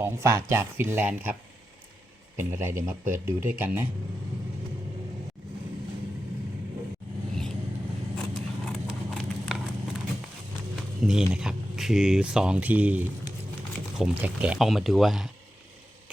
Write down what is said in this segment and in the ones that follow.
ของฝากจากฟินแลนด์ครับ เป็นอะไรเดี๋ยวมาเปิดดูด้วยกันนะ นี่นะครับ คือซองที่ผมจะแกะออกมาดูว่า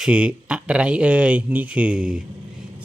คืออะไรเอ่ยนี่คือ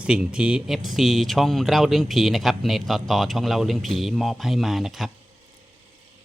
สิ่งที่ FC ช่องเล่าเรื่องผีนะครับ ในต่อต่อช่องเล่าเรื่องผีมอบให้มานะครับ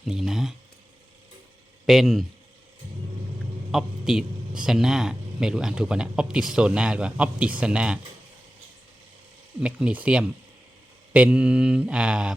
นี่นะ เป็นออปติ สนาไม่รู้อ่านถูกป่ะนะออปติโซนาหรือว่าออปติสนาแมกนีเซียม เป็นอ่า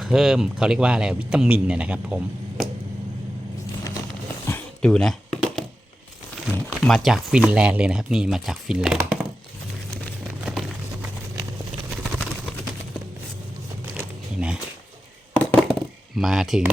เพิ่มเขาเรียกว่าอะไรวิตามินเนี่ยนะครับผม ดูนะ มาจากฟินแลนด์เลยนะครับ นี่มาจากฟินแลนด์นี่นะ มาถึง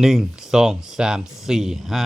หนึ่งสองสามสี่ห้า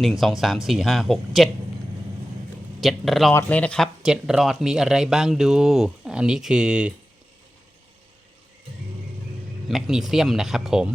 หนึ่งสองสามสี่ห้าหกเจ็ดเจ็ดรอดเลยนะครับเจ็ดรอดมีอะไรบ้างดู อันนี้คือแมกนีเซียมนะครับผม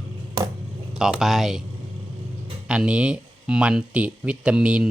ต่อไป อันนี้มันติวิตามิน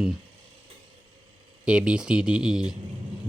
A B C D E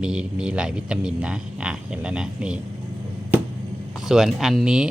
มีมีหลายวิตามินนะ อะ เห็นแล้วนะ นี่ ส่วนอันนี้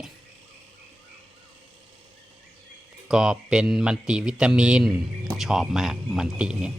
ก็เป็นมันติวิตามิน ชอบมากมันติเนี่ย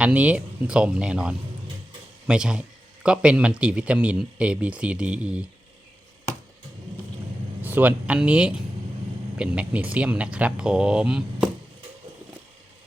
อันนี้สมแน่นอน ไม่ใช่ ก็เป็นมันติวิตามิน A B C D E ส่วนอันนี้เป็นแมกนีเซียมนะครับผม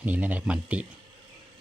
นี่นั่นแหละมันติ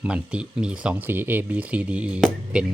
มันติมีสองสี A B C D E เป็น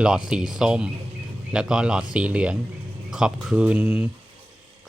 หลอดสีส้ม แล้วก็หลอดสีเหลือง ขอบคุณ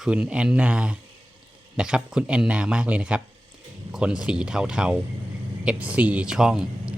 คุณแอนนา นะครับ คุณแอนนามากเลยนะครับ คนสีเทาๆ FC ช่อง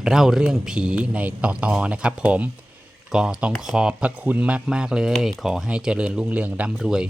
เล่าเรื่องผีในต่อตอนะครับ ผมก็ต้องขอบพระคุณมาก ๆ เลย ขอให้เจริญรุ่งเรืองร่ำรวย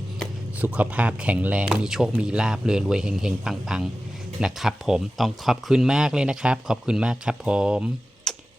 สุขภาพแข็งแรง มีโชค มีลาบรวยรวยเฮงเฮงปังปังๆ นะครับ ผมต้องขอบคุณมากเลยนะครับ ขอบคุณมากครับผม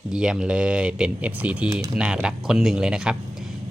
เยี่ยมเลย เป็น FC ที่น่ารักคนหนึ่งเลยนะครับ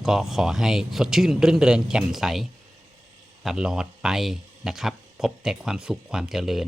ก็ขอให้สดชื่นรื่นเริงแจ่มใส ตลอดไปนะครับ พบแต่ความสุขความเจริญ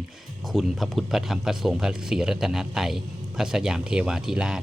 คุณพระพุทธพระธรรมพระสงฆ์พระศรีรัตนตรัยพระสยามเทวาธิราช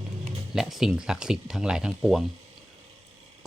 และสิ่งศักดิ์สิทธิ์ทั้งหลายทั้งปวง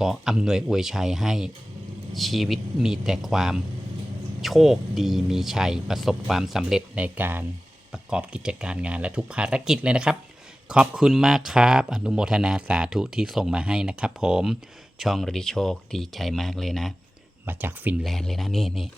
ก็อำนวยอวยชัยให้ชีวิตมีแต่ความโชคดีมีชัยประสบความสำเร็จในการประกอบกิจการงานและทุกภารกิจเลยนะครับ ขอบคุณมากครับ อนุโมทนาสาธุที่ส่งมาให้นะครับผมช่องริโชคดีใจมากเลยนะ มาจากฟินแลนด์เลยนะนี่นี่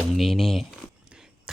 รงนี้นี่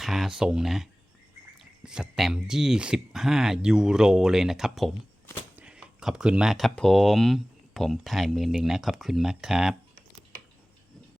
ค่าส่งนะสแตมป์25ยูโรเลยนะครับผม ขอบคุณมากครับผม ผมถ่ายมือหนึ่งนะ ขอบคุณมากครับ